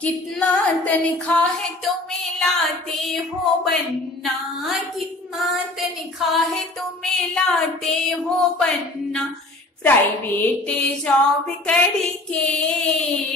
कितना तनखा है तुम्हें लाते हो बनना कितना तनखा है तुम्हें लाते हो बनना प्राइवेट जॉब करके,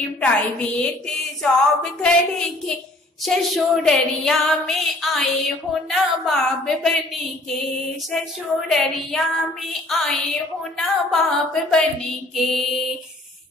प्राइवेट जॉब करके ससुररिया में आए हो ना बाप बने के ससुररिया में आए हो ना बाप बने के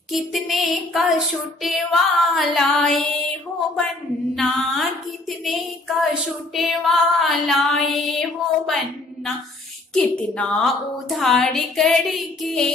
कितने का छुटे वालाए हो बनना? कितने का छुटे वालाए हो बनना? कितना उधार करके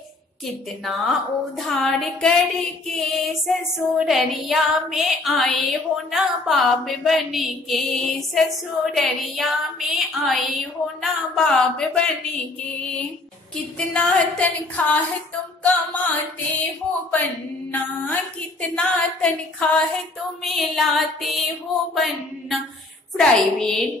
कितना उधार करके ससुररिया में आए हो ना बाप बने के? ससुररिया में आए हो ना बाप बने के? कितना तनख्वाह तुम कमाते हो बन्ना कितना तनख्वाह तुम्हें लाते हो बन्ना प्राइवेट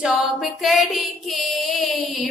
जॉब करके,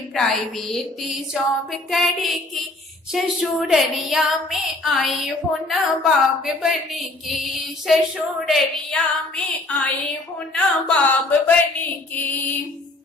प्राइवेट जॉब करके ससुररिया में आए हो ना बाप बने के ससुररिया में आए हो ना बाप बने के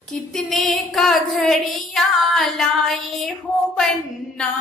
कितने का घड़िया लाए हो बनना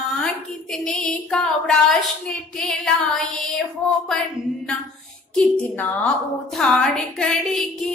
कितने का ब्रासलेट लाए हो बनना कितना उधार करके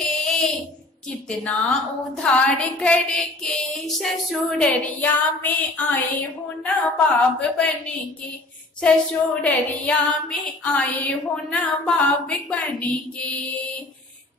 कितना उधार करके ससुररिया में आए हो ना बाप बने के ससुररिया में आए हो ना बाप बने के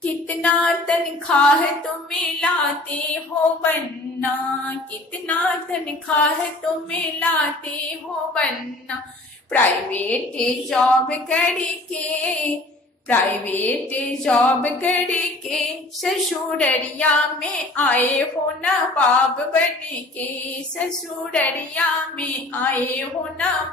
कितना तनख्वाह तुम्हें लाते हो बनना, कितना तनख्वाह तुम्हें लाते हो बनना। प्राइवेट जॉब करके प्राइवेट जॉब करके ससुररिया में आए हो ना बाप बने के। ससुररिया में आए हो ना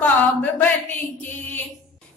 बाप बने के।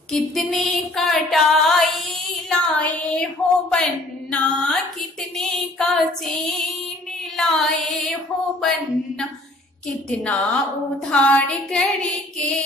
कितने कटाई लाए हो बनना, कितने का चीन लाए हो बनना। कितना उधार करके,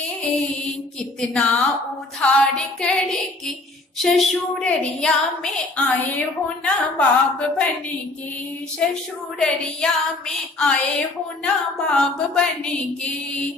कितना उधार करके ससुररिया में आए हो ना बाप बने के। ससुररिया में आए हो ना बाप बने के।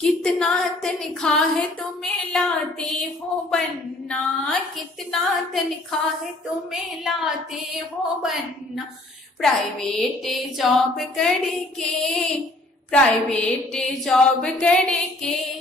कितना तनख्वाह तुम्हें लाते हो बनना। कितना तनख्वाह तुम्हें लाते हो बनना। प्राइवेट जॉब करके, प्राइवेट जॉब करके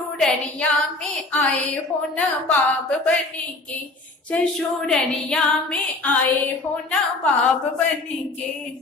ससुररिया में आए हो न बाप बने के। ससुररिया में आए हो न बाप बने के।